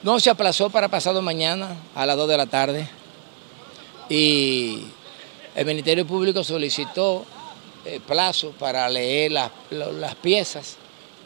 No, se aplazó para pasado mañana a las 2 de la tarde. Y el Ministerio Público solicitó eh, plazo para leer las, las piezas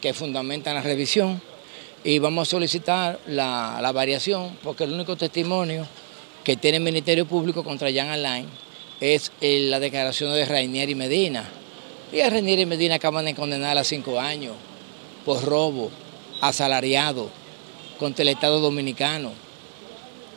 que fundamentan la revisión. Y vamos a solicitar la, variación porque el único testimonio que tiene el Ministerio Público contra Jan Alain es eh, la declaración de Rainier y Medina. Y a Rainier y Medina acaban de condenar a cinco años por robo, asalariado, contra el Estado Dominicano.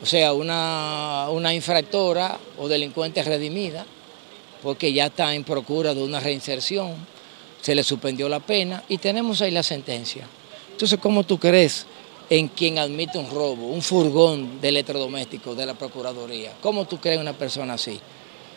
O sea, una, infractora o delincuente redimida, porque ya está en procura de una reinserción, se le suspendió la pena y tenemos ahí la sentencia. Entonces, ¿cómo tú crees en quien admite un robo, un furgón de electrodoméstico de la Procuraduría? ¿Cómo tú crees en una persona así?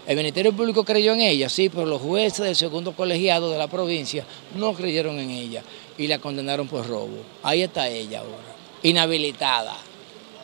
El Ministerio Público creyó en ella, sí, pero los jueces del segundo colegiado de la provincia no creyeron en ella y la condenaron por robo. Ahí está ella ahora, inhabilitada,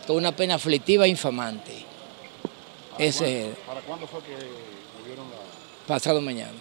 con una pena aflictiva e infamante. ¿Para, Ese, cuándo, ¿Para cuándo fue que murieron la...? Pasado mañana.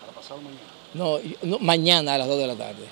¿Para pasado mañana? No, no, mañana a las 2 de la tarde.